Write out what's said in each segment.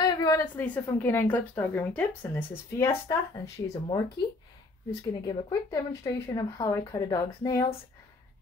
Hi everyone, it's Lisa from Canine Clips Dog Grooming Tips, and this is Fiesta, and she's a Morkie. I'm just going to give a quick demonstration of how I cut a dog's nails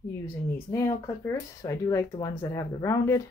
using these nail clippers. So I do like the ones that have the rounded.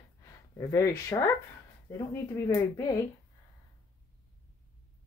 They're very sharp. They don't need to be very big.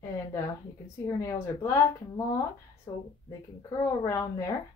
And uh, you can see her nails are black and long, so they can curl around there.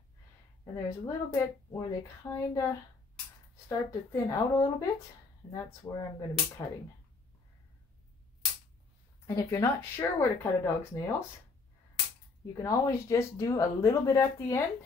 And there's a little bit where they kind of start to thin out a little bit, and that's where I'm going to be cutting. And if you're not sure where to cut a dog's nails, you can always just do a little bit at the end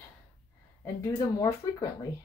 and do them more frequently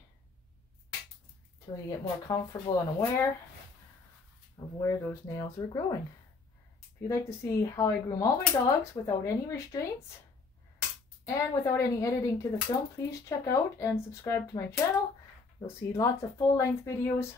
until you get more comfortable and aware of where those nails are growing. If you'd like to see how I groom all my dogs without any restraints and without any editing to the film, please check out and subscribe to my channel. You'll see lots of full-length videos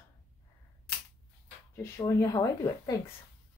just showing you how I do it. Thanks.